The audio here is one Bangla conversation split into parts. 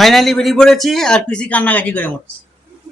ফাইনালি বেরিয়ে পড়েছি আর পিসি কান্নাকাটি করে মরছি।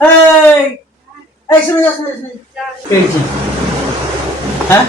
এই এই শুনে যা শুনে শুনে। কি হয়েছে? হ্যাঁ?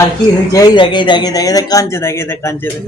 আর কি হয়েছে? এই দেখে এই দেখে দেখে দেখ কাঁদছে দেখে দেখ কাঁদছে দেখ।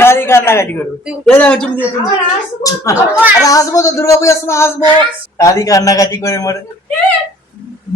খালি কান্নাকাটি করবে। এই দেখো চুপ দিয়ে চুপ আরে আসব তো দুর্গা পূজার সময় আসব। খালি কান্নাকাটি করে মরে।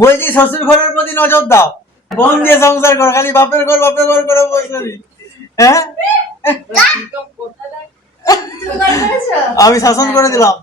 বলছি শ্বশুর ঘরের প্রতি নজর দাও। বোন দিয়ে সংসার করো খালি বাপের ঘর বাপের ঘর করে বসে হ্যাঁ? আমি শাসন করে দিলাম।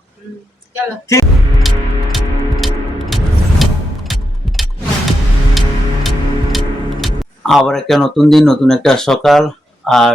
আবার একটা নতুন দিন নতুন একটা সকাল। আর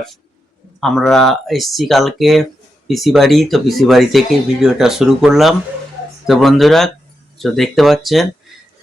আমরা এসছি কালকে পিসি বাড়ি তো পিসি বাড়ি থেকে ভিডিওটা শুরু করলাম। তো বন্ধুরা তো দেখতে পাচ্ছেন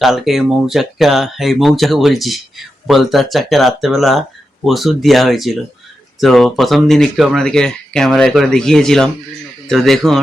কালকে মৌচাকটা এই মৌচাক বলছি বলতার চাকটা রাত্রেবেলা ওষুধ দেওয়া হয়েছিল। তো প্রথম দিন একটু আপনাদেরকে ক্যামেরায় করে দেখিয়েছিলাম। তো দেখুন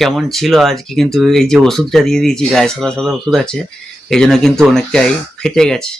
কেমন ছিল আজকে কিন্তু এই যে ওষুধটা দিয়ে দিয়েছি, গায়ে সাদা সাদা ওষুধ আছে, এই জন্য কিন্তু অনেকটাই ফেটে গেছে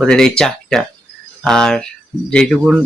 ওদের এই চাকটা। আর যেটুকুন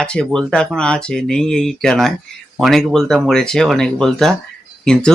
আছে, বলতা এখন আছে, নেই এইটা নয়, অনেক বলতা মরেছে, অনেক বলতা কিন্তু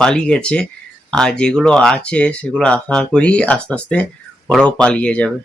পালিয়ে গেছে। আর যেগুলো আছে সেগুলো আশা করি আস্তে আস্তে ওরাও পালিয়ে যাবে।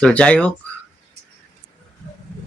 তো যাই হোক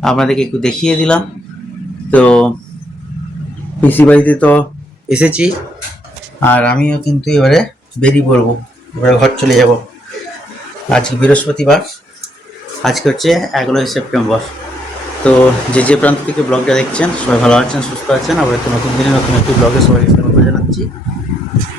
আপনাদেরকে একটু দেখিয়ে দিলাম। তো পিসি বাড়িতে তো এসেছি, আর আমিও কিন্তু এবারে বেরিয়ে পড়ব, এবারে ঘর চলে যাব। আজকে বৃহস্পতিবার, আজকে হচ্ছে এগারোই সেপ্টেম্বর। তো যে যে প্রান্ত থেকে ব্লগটা দেখছেন, সবাই ভালো আছেন, সুস্থ আছেন, আবার একটা নতুন দিনে নতুন একটি ব্লগে সবাইকে স্বাগত জানাচ্ছি।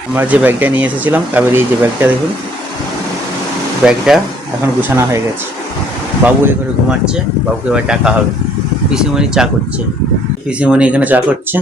আমরা যে ব্যাগটা নিয়ে এসেছিলাম, কাবেরি যে ব্যাগটা দেখুন, ব্যাগটা এখন গুছানো হয়ে গেছে। বাবু এ করে ঘুমাচ্ছে বাবুকে এবার টাকা হবে। পিসিমণি চা করছে। পিসিমণি এখানে চা করছে।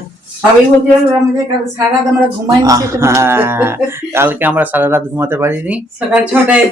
হ্যাঁ, কালকে আমরা সারা রাত ঘুমাতে পারিনি। সকাল ছটায়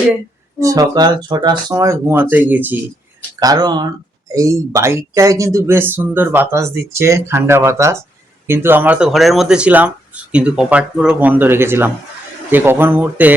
সকাল ছটার সময় ঘুমাতে গেছি। কারণ এই বাইকটায় কিন্তু বেশ সুন্দর বাতাস দিচ্ছে ঠান্ডা বাতাস। কিন্তু আমরা তো ঘরের মধ্যে ছিলাম কিন্তু কপাটগুলো বন্ধ রেখেছিলাম। যে কখন মুহূর্তে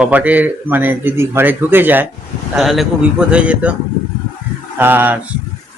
কপাটের মানে যদি ঘরে ঢুকে যায়, তাহলে খুব বিপদ হয়ে যেত। আর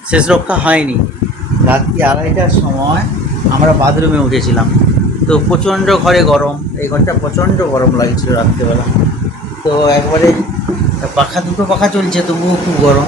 শেষ রক্ষা হয়নি। রাত্রি আড়াইটার সময় আমরা বাথরুমে উঠেছিলাম। তো প্রচণ্ড ঘরে গরম। এই ঘরটা প্রচণ্ড গরম লাগছিল রাত্রেবেলা। তো একবারে পাখা দুটো পাখা চলছে, তবুও খুব গরম।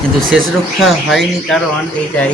কিন্তু শেষ রক্ষা হয়নি কারণ এইটাই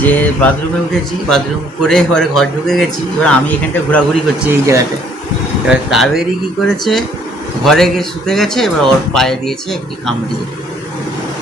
যে বাথরুমে উঠেছি, বাথরুম করে এবারে ঘর ঢুকে গেছি। এবার আমি এখানটা ঘোরাঘুরি করছি এই জায়গাটায় এবার কাবেরি কী করেছে? ঘরে গিয়ে শুতে গেছে, এবার ওর পায়ে দিয়েছে একটি কামড়ি।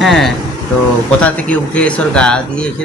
হ্যাঁ তো কোথা থেকে উঠে এসে ওর গা দিয়ে এসে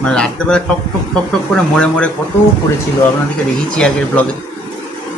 মানে রাত্রেবেলা ঠক ঠক ঠক ঠক করে মরে মরে কত পড়েছিল, আপনাদেরকে দেখিয়েছি আগের ব্লগে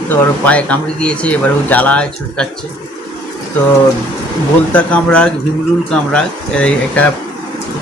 তো ওর পায়ে কামড়ি দিয়েছে, এবার ও জ্বালায়, ছুটকাচ্ছে। তো বলতা কামড়া ভিমরুল এই একটা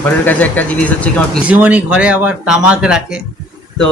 ঘরের কাছে একটা জিনিস হচ্ছে কি, আমার পিসিমণি ঘরে আবার তামাক রাখে। তো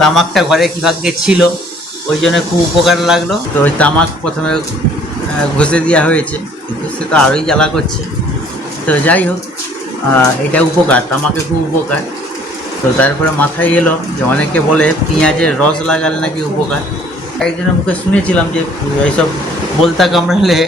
তামাকটা ঘরে কি ভাগ্যে ছিল, ওই জন্য খুব উপকার লাগল। তো ওই তামাক প্রথমে ঘষে দেওয়া হয়েছে। কিন্তু সে তো আরোই জ্বালা করছে। তো যাই হোক এটা উপকার, তামাকে খুব উপকার। তো তারপরে মাথায় এলো যে অনেকে বলে পেঁয়াজের রস লাগালে নাকি উপকার। একজনের মুখে শুনেছিলাম যে এইসব বলতা কামড়ালে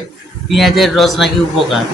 পেঁয়াজের রস নাকি উপকার।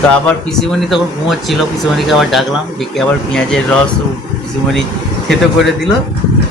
তো আবার পিসিমণি তখন ঘুমোচ্ছিল, পিসিমণিকে আবার ডাকলাম, ডেকে আবার পেঁয়াজের রস পিসিমণি খেতে করে দিল,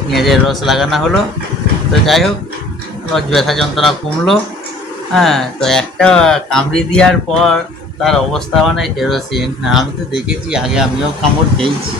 পেঁয়াজের রস লাগানো হলো। তো যাই হোক ব্যথা যন্ত্রণা কমলো। হ্যাঁ তো একটা কামড়ি দেওয়ার পর তার অবস্থা মানে কেরোসিন। আমি তো দেখেছি, আগে আমিও কামড় খেয়েছি।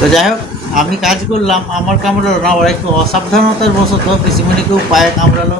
তো যাই হোক, আমি কাজ করলাম, আমার কামড়ালো না, ওরা একটু অসাবধানতার বশত পিসিমণিকেও পায়ে কামড়ালো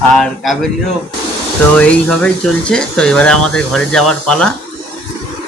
আর কাবেরিরও। তো এইভাবেই চলছে। তো এবারে আমাদের ঘরে যাওয়ার পালা।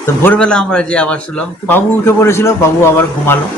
তো ভোরবেলা আমরা যে আবার শুনলাম বাবু উঠে পড়েছিল, বাবু আবার ঘুমালো।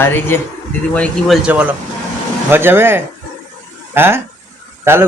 আর এই যে দিদিমণি কি বলছে বলো? ঘর যাবে? হ্যাঁ? তাহলে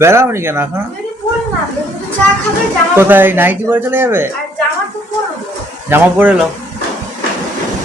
বেড়াওনি কেন এখন? কোথায় নাইটি পরে চলে যাবে? জামা পরে এলো।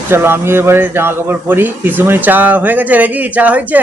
চলো আমি এবারে জামা কাপড় পরি। পিসিমণি চা হয়ে গেছে রেডি? চা হয়েছে?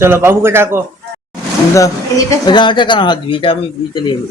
চলো বাবুকে ডাকো। জামাটা কেন হাত দিবি? এটা আমি নিয়ে দেবো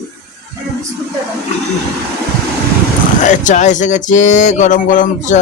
চা এসে গেছে। গরম গরম চা।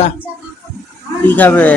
কি খাবে?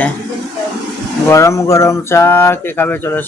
গরম গরম চা। কে খাবে? চলে।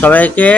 সবাইকে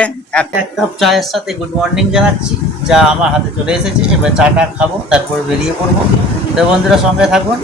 এক এক কাপ চায়ের সাথে গুড মর্নিং জানাচ্ছি, যা আমার হাতে চলে এসেছে। এবার চাটা খাব, তারপর বেরিয়ে পড়ব। তো বন্ধুরা, সঙ্গে থাকুন।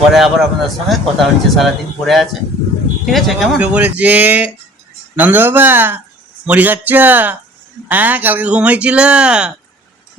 পরে আবার আপনাদের সঙ্গে কথা হচ্ছে, সারাদিন পড়ে আছে। ঠিক আছে, কেমন? বলেছে নন্দ বাবা মুড়ি খাচ্ছ? হ্যাঁ কালকে ঘুম হয়েছিল।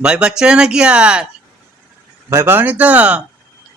ভয় পাচ্ছ নাকি আর? ভয় পাওনি তো?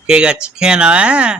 ঠিক আছে, খেয়ে নাও হ্যাঁ।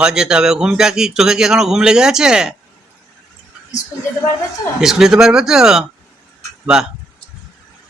ঘর যেতে হবে। ঘুমটা কি, চোখে কি এখনও ঘুম লেগে আছে? স্কুল যেতে পারবে তো? স্কুল যেতে পারবে তো? বাহ।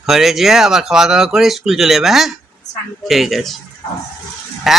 ঘরে যেয়ে আবার খাওয়া দাওয়া করে স্কুল চলে যাবে হ্যাঁ? ঠিক আছে।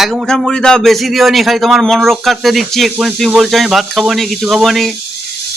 এক মুঠা মুড়ি দাও বেশি দিও নি খালি তোমার মন রক্ষার্থে দিচ্ছি এক্ষুনি তুমি বলছো আমি ভাত খাব নি কিছু খাব নি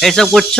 এইসব করছ?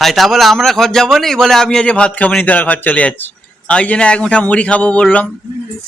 আর তা বলে আমরা ঘর যাব নি? বলে আমি আজ ভাত খাব নি তোরা ঘর চলে যাচ্ছি। ওই জন্য এক মুঠা মুড়ি খাব বললাম।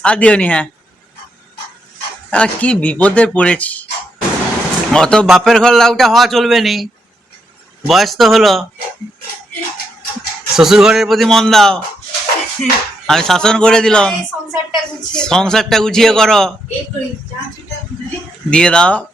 আর দিও নি হ্যাঁ। আর কি বিপদে পড়েছি। অত বাপের ঘর লাউটা হওয়া চলবে নি। বয়স তো হলো। শ্বশুর ঘরের প্রতি মন দাও। আমি শাসন করে দিলাম। সংসারটা গুছিয়ে করো। দিয়ে দাও।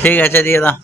ঠিক আছে দিয়ে দাও।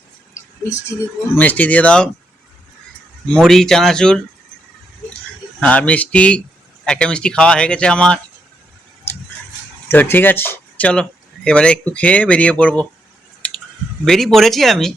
মিষ্টি দিয়ে দাও। মুড়ি চানাচুর। আর মিষ্টি একটা মিষ্টি খাওয়া হয়ে গেছে আমার। তো ঠিক আছে, চলো। এবারে একটু খেয়ে বেরিয়ে পড়ব। বেরিয়ে পড়েছি আমি।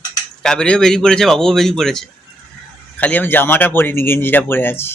কাবেরিও বেরিয়ে পড়েছে, বাবুও বেরিয়ে পড়েছে। খালি আমি জামাটা পরিনি, গেঞ্জিটা পরে আছি।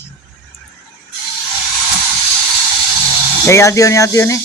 এই আর দিও নি আর দিও নি।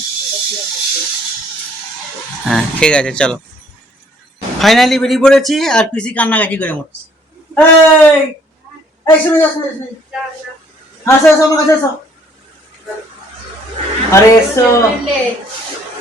হ্যাঁ ঠিক আছে, চলো। ফাইনালি বেরিয়ে পড়েছি, আর পিসি কান্নাকাটি করে মরছে। এই শুনে যা শুনে শুনে আসো আসো, আমার কাছে আসো। আরে এসো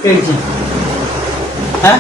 কি হ্যাঁ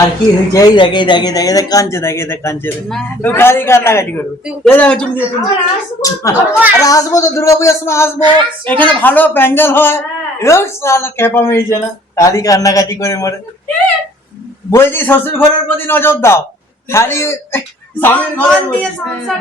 আর কি হয়েছে এই দেখে দেখে দেখে দেখ কাঁদছে দেখে দেখ কাঁদছে দেখ তো খালি কান্নাকাটি করবে এই দেখো চুম দিয়ে চুম আরে আসব তো দুর্গা পূজার সময় আসব এখানে ভালো প্যান্ডেল হয় এও সালা খেপা মেয়েছে না খালি কান্নাকাটি করে মরে বলছি শ্বশুর ঘরের প্রতি নজর দাও খালি স্বামীর ঘরের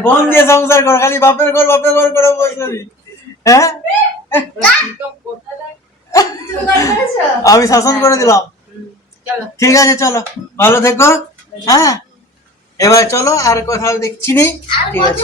মন দিয়ে সংসার মন করো খালি বাপের ঘর বাপের ঘর করে বসে হ্যাঁ আমি শাসন করে দিলাম। ঠিক আছে চলো। ভালো থেকো। হ্যাঁ? এবার চলো আর কোথাও দেখছি নেই ঠিক আছে।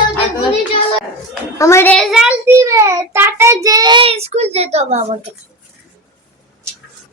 আমার রেজাল্ট দিবে। তাতে যে স্কুল যেতে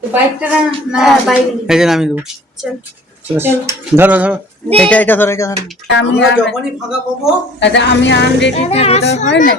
বাইকটা না না হ্যাঁ, বাইক এই যে নামিয়ে দেবো। চল। ধরো ধরো। এটা এটা ধরো এটা ধরো। আমি যখনই ফাঁকা পাবো আচ্ছা আমি আনরেডি থাকলে হয় না?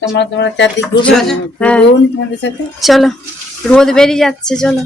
তোমরা তোমরা চারদিক। হ্যাঁ। ঘুরুন তোমাদের সাথে? চলো। রোদ বেরিয়ে যাচ্ছে চলো।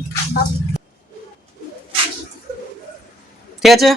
ঠিক আছে?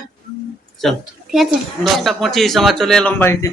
চল। ঠিক আছে। দশটা পঁচিশ আমার চলে এলাম বাড়িতে।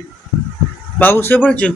বাবু শুয়ে পড়েছো?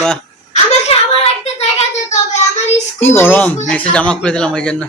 বাহ। আমাকে আবার একটা জায়গা যেতে হবে আমার কি গরম। এসে জামা খুলে দিলাম ওই জন্য।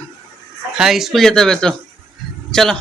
হ্যাঁ স্কুল যেতে হবে তো। চলো।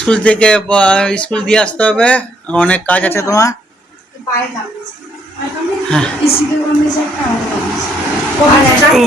স্কুল থেকে স্কুল দিয়ে আসতে হবে। অনেক কাজ আছে তোমার। হ্যাঁ।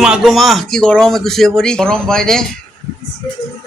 মা গো মা, কি গরম, একটু শুয়ে পড়ি। গরম বাইরে।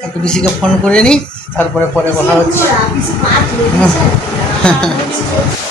একটু পিসিকে ফোন করে নি, তারপরে পরে কথা হচ্ছে।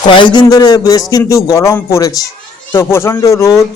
কয়েকদিন ধরে বেশ কিন্তু গরম পড়েছে। তো প্রচণ্ড রোদ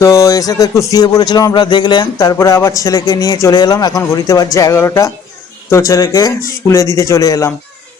তো এসে তো একটু শুয়ে পড়েছিলাম, আমরা দেখলেন। তারপরে আবার ছেলেকে নিয়ে চলে এলাম, এখন ঘড়িতে বাজছে এগারোটা। তো ছেলেকে স্কুলে দিতে চলে এলাম।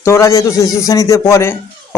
তো ওরা যেহেতু শিশু শ্রেণীতে পড়ে,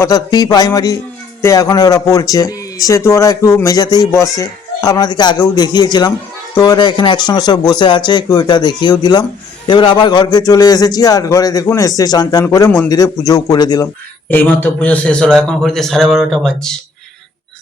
অর্থাৎ প্রি প্রাইমারিতে এখন ওরা পড়ছে। সেহেতু ওরা একটু মেজাতেই বসে। আপনাদেরকে আগেও দেখিয়েছিলাম। তো ওরা এখানে একসঙ্গে সব বসে আছে, একটু এটা দেখিয়েও দিলাম। এবার আবার ঘরকে চলে এসেছি আর ঘরে দেখুন, এসে চান টান করে মন্দিরে পুজোও করে দিলাম। এইমাত্র পুজো শেষ হলো, এখন ঘড়িতে সাড়ে বারোটা বাজছে।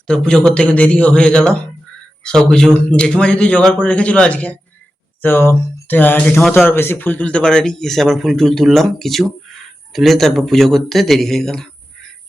তো পুজো করতে দেরিও হয়ে গেল। সব কিছু জেঠিমা যদি জোগাড় করে রেখেছিল আজকে, তো জেঠিমা তো আর বেশি ফুল তুলতে পারেনি। এসে আবার ফুল টুল তুললাম কিছু। তুলে তারপর পুজো করতে দেরি হয়ে গেল।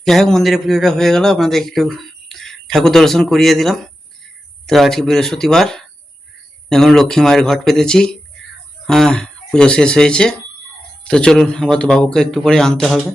যাই হোক, মন্দিরে পুজোটা হয়ে গেল। আপনাদের একটু ঠাকুর দর্শন করিয়ে দিলাম। তো আজকে বৃহস্পতিবার। এখন লক্ষ্মী মায়ের ঘট পেতেছি। হ্যাঁ পুজো শেষ হয়েছে। তো চলুন, আবার তো বাবুকে একটু পরে আনতে হবে।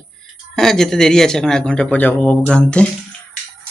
হ্যাঁ যেতে দেরি আছে, এখন এক ঘণ্টা পর যাব বাবুকে আনতে।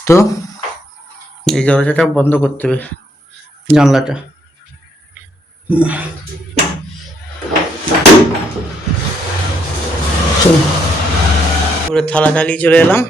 তো, এই দরজাটা বন্ধ করতে হবে। জানলাটা। পুরো থালা চালিয়ে চলে এলাম।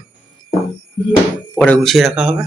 পরে গুছিয়ে রাখা হবে।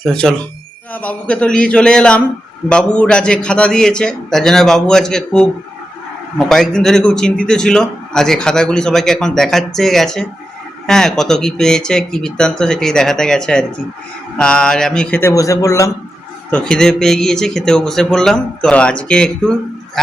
চলো চলো। বাবুকে তো নিয়ে চলে এলাম। বাবুর আজকে খাতা দিয়েছে। তার জন্য বাবু আজকে খুব কয়েকদিন ধরে খুব চিন্তিত ছিল। আজকে খাতাগুলি সবাইকে এখন দেখাচ্ছে গেছে। হ্যাঁ কত কি পেয়েছে কি বৃত্তান্ত সেটাই দেখাতে গেছে আর কি। আর আমি খেতে বসে পড়লাম। তো খিদে পেয়ে গিয়েছে খেতেও বসে পড়লাম। তো আজকে একটু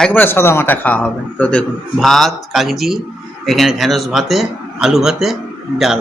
একবারে সাদা মাটা খাওয়া হবে। তো দেখুন ভাত কাগজি এখানে ঢেঁড়স ভাতে আলু ভাতে ডাল।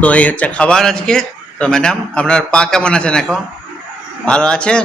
তো এই হচ্ছে খাবার আজকে। তো ম্যাডাম আপনার পা কেমন আছেন এখন? ভালো আছেন?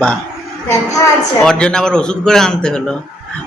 বাহ ব্যথা ওর জন্য আবার ওষুধ করে আনতে হলো।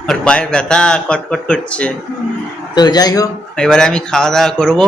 ওর পায়ের ব্যথা কটকট করছে। তো যাই হোক এবারে আমি খাওয়া দাওয়া করব।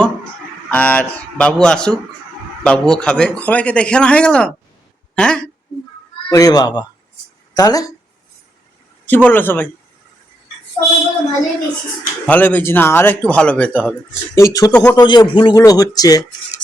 আর বাবু আসুক বাবুও খাবে। সবাইকে দেখে আনা হয়ে গেল? হ্যাঁ? ওরে বাবা। তাহলে? কি বলল সবাই? ভালো পেয়েছি। না আর একটু ভালো পেতে হবে। এই ছোটো ছোটো যে ভুলগুলো হচ্ছে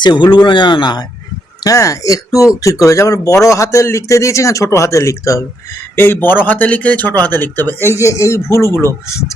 সে ভুলগুলো যেন না হয়। হ্যাঁ একটু ঠিক করবে যেমন বড় হাতের লিখতে দিয়েছে না ছোটো হাতে লিখতে হবে। এই বড় হাতে লিখতে ছোট হাতে লিখতে হবে। এই যে এই ভুলগুলো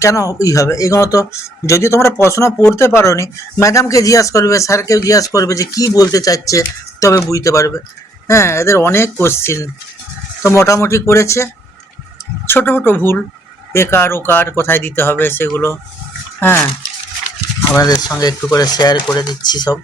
কেন ই হবে? এগুলো তো যদি তোমরা প্রশ্ন পড়তে পারো নি ম্যাডামকে জিজ্ঞাস করবে স্যারকে জিজ্ঞাস করবে যে কি বলতে চাচ্ছে তবে বুঝতে পারবে। হ্যাঁ এদের অনেক কোশ্চিন তো মোটামুটি করেছে। ছোট ছোট ভুল একার ওকার, কোথায় দিতে হবে সেগুলো। হ্যাঁ আপনাদের সঙ্গে একটু করে শেয়ার করে দিচ্ছি সব।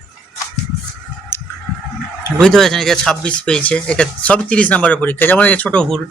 বুঝতে পেরেছেন এটা ছাব্বিশ পেয়েছে এটা সব তিরিশ নম্বরের পরীক্ষা। যেমন এটা ছোটো ভুল,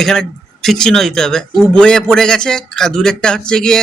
এখানে ঠিক চিহ্ন দিতে হবে। উ বইয়ে পড়ে গেছে দূরেরটা হচ্ছে গিয়ে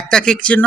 একটা ঠিক চিহ্ন।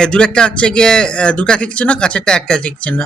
এই একটা হচ্ছে গিয়ে দুটা ঠিক চিহ্ন কাছেরটা একটা ঠিক চিহ্ন।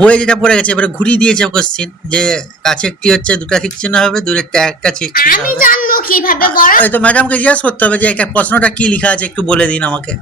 বইয়ে যেটা পড়ে গেছে এবারে ঘুরিয়ে দিয়েছে কোশ্চিন যে কাছেরটি হচ্ছে দুটা ঠিক চিহ্ন হবে দূরেরটা একটা ঠিক চিহ্ন আমি জানব কীভাবে বড় ওই তো ম্যাডামকে জিজ্ঞাস করতে হবে যে একটা প্রশ্নটা কি লেখা আছে একটু বলে দিন আমাকে।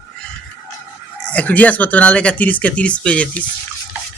একটু জিজ্ঞাস করতে হবে নাহলে এটা তিরিশকে তিরিশ পেয়ে যেতিস।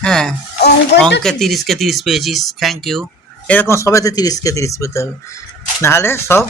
হ্যাঁ অঙ্ক অঙ্কে তিরিশকে তিরিশ পেয়েছিস থ্যাংক ইউ এরকম সবাইতে তিরিশকে তিরিশ পেতে হবে। নাহলে সব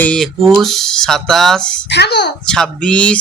এই একুশ সাতাশ ছাব্বিশ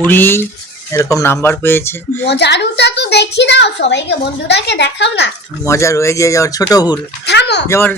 কুড়ি এরকম নাম্বার পেয়েছে। মজারুটা তো দেখি দাও সবাইকে বন্ধুরাকে দেখাও না। মজা রয়েছে যেমন ছোট ভুল। যেমন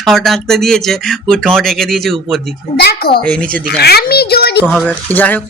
ঠোঁট আঁকতে দিয়েছে ও ঠোঁট এঁকে দিয়েছে উপর দিকে। দেখো এই নিচের দিকে আমি যদি হবে কি যাই হোক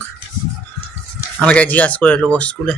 আমি এটা জিজ্ঞাসা করে নেব স্কুলে।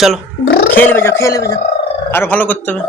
চলো খেয়ে নেবে যাও খেয়ে নেবে যাও। আরও ভালো করতে হবে।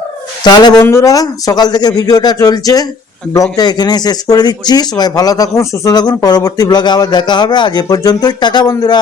তাহলে বন্ধুরা সকাল থেকে ভিডিওটা চলছে। ব্লগটা এখানেই শেষ করে দিচ্ছি। সবাই ভালো থাকুন, সুস্থ থাকুন। পরবর্তী ব্লগে আবার দেখা হবে। আজ এ পর্যন্তই। টাটা, বন্ধুরা।